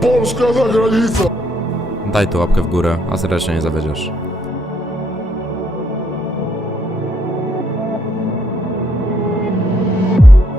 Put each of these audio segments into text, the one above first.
Polska za granicą! Daj tu łapkę w górę, a serdecznie nie zawiedziesz.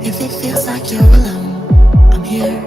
If it feels like you're alone, I'm here.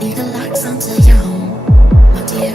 Leave the lights on till you're home, my dear.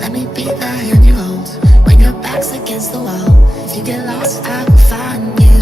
Let me be the hand you hold when your back's against the wall. If you get lost, I will find you.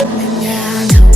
And yeah, I know.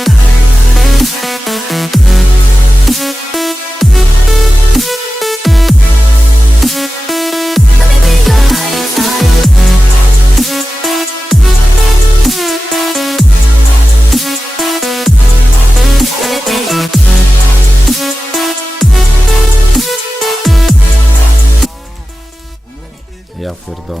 Pierdolę.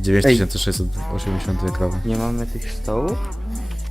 9680 krowy. Nie mamy tych stołów?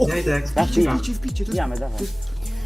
Ja idę jak Wbijamy, wbicie, wbicie, to wbijamy, dawaj.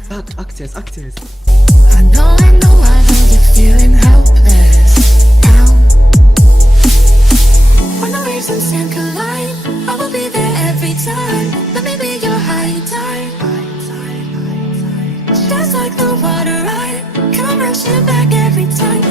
Tak, akcja jest, akcja jest. I know, I know, I know you're feeling helpless now. When the waves and sand collide, I will be there every time. Let me be your high tide. Just like the water, I come rushing back every time.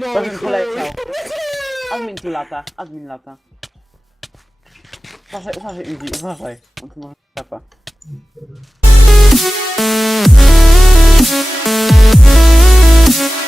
Pewien poleciał. Admin tu lata, admin lata. Uważaj, uważaj, Indy, uważaj. On tu może trapa.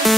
Let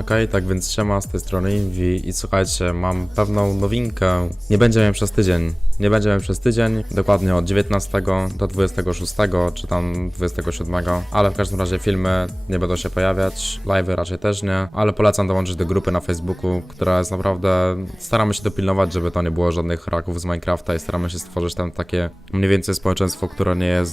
Okej, tak więc siema, z tej strony Invi i słuchajcie, mam pewną nowinkę. Nie będziemy przez tydzień. Nie będziemy przez tydzień, dokładnie od 19 do 26, czy tam 27, ale w każdym razie filmy nie będą się pojawiać, live'y raczej też nie, ale polecam dołączyć do grupy na Facebooku, która jest naprawdę, staramy się dopilnować, żeby to nie było żadnych raków z Minecrafta i staramy się stworzyć tam takie mniej więcej społeczeństwo, które nie jest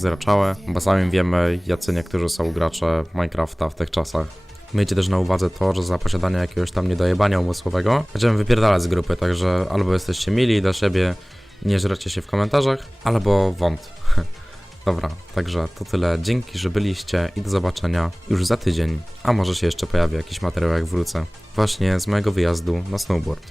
zraczałe, bo sami wiemy, jacy niektórzy są gracze Minecrafta w tych czasach. Miejcie też na uwadze to, że za posiadanie jakiegoś tam niedojebania umysłowego będziemy wypierdalać z grupy, także albo jesteście mili do siebie nie żrecie się w komentarzach, albo wąt. Dobra, także to tyle. Dzięki, że byliście i do zobaczenia już za tydzień, a może się jeszcze pojawi jakiś materiał jak wrócę. Właśnie z mojego wyjazdu na snowboard.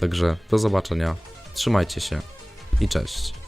Także do zobaczenia, trzymajcie się i cześć.